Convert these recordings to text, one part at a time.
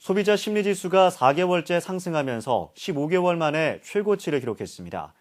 소비자 심리지수가 4개월째 상승하면서 15개월 만에 최고치를 기록했습니다.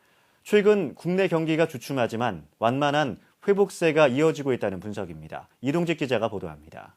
최근 국내 경기가 주춤하지만 완만한 회복세가 이어지고 있다는 분석입니다. 이동직 기자가 보도합니다.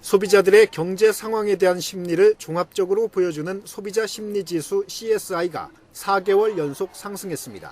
소비자들의 경제 상황에 대한 심리를 종합적으로 보여주는 소비자 심리 지수 CSI가 4개월 연속 상승했습니다.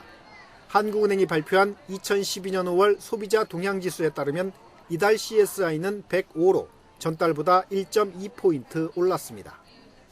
한국은행이 발표한 2012년 5월 소비자 동향 지수에 따르면 이달 CSI는 105로 전달보다 1.2포인트 올랐습니다.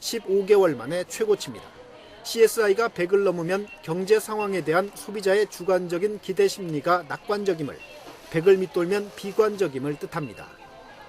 15개월 만에 최고치입니다. CSI가 100을 넘으면 경제 상황에 대한 소비자의 주관적인 기대 심리가 낙관적임을, 100을 밑돌면 비관적임을 뜻합니다.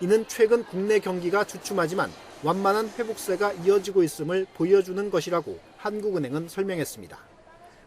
이는 최근 국내 경기가 주춤하지만 완만한 회복세가 이어지고 있음을 보여주는 것이라고 한국은행은 설명했습니다.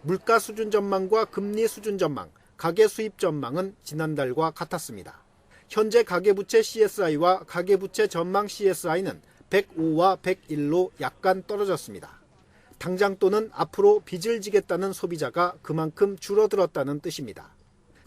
물가 수준 전망과 금리 수준 전망, 가계 수입 전망은 지난달과 같았습니다. 현재 가계부채 CSI와 가계부채 전망 CSI는 105와 101로 약간 떨어졌습니다. 당장 또는 앞으로 빚을 지겠다는 소비자가 그만큼 줄어들었다는 뜻입니다.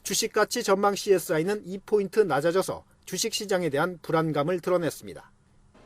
주식가치 전망 CSI는 2포인트 낮아져서 주식시장에 대한 불안감을 드러냈습니다.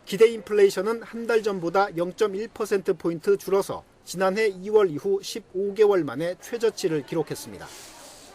기대 인플레이션은 한 달 전보다 0.1%포인트 줄어서 지난해 2월 이후 15개월 만에 최저치를 기록했습니다.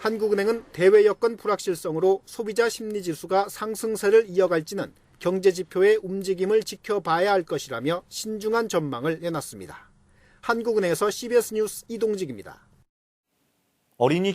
한국은행은 대외 여건 불확실성으로 소비자 심리 지수가 상승세를 이어갈지는 경제 지표의 움직임을 지켜봐야 할 것이라며 신중한 전망을 내놨습니다. 한국은행에서 CBS 뉴스 이동직입니다. 어린이